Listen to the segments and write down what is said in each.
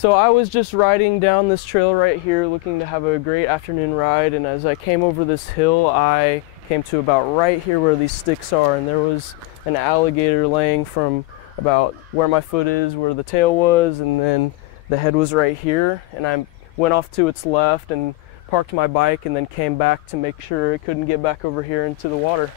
So I was just riding down this trail right here looking to have a great afternoon ride and as I came over this hill I came to about right here where these sticks are and there was an alligator laying from about where my foot is, where the tail was and then the head was right here and I went off to its left and parked my bike and then came back to make sure it couldn't get back over here into the water.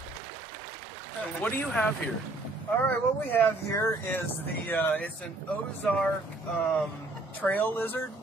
What do you have here? All right, what we have here is the uh, it's an Ozark um, trail lizard.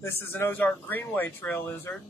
This is an Ozark Greenway trail lizard.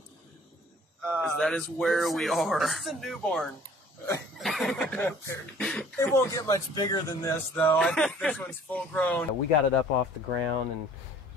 Uh, that is where we is- are. This is a newborn. it won't get much bigger than this, though. I think this one's full grown. We got it up off the ground and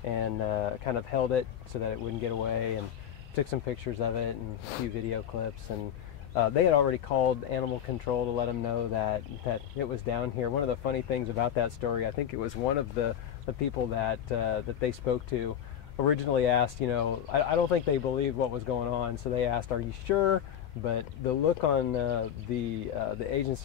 and uh, kind of held it so that it wouldn't get away and took some pictures of it and a few video clips and uh, they had already called animal control to let them know that that it was down here. One of the funny things about that story, I think it was one of the, the people that uh, that they spoke to originally asked, you know, I, I don't think they believed what was going on, so they asked, "Are you sure?" But the look on uh, the uh, the agent's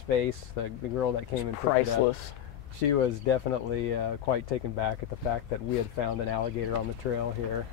face, the, the girl that came and picked it up, Priceless. she was definitely uh, quite taken back at the fact that we had found an alligator on the trail here.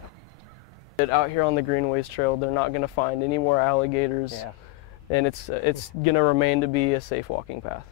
Out here on the Greenways Trail they're not going to find any more alligators Yeah. And it's it's going to remain to be a safe walking path.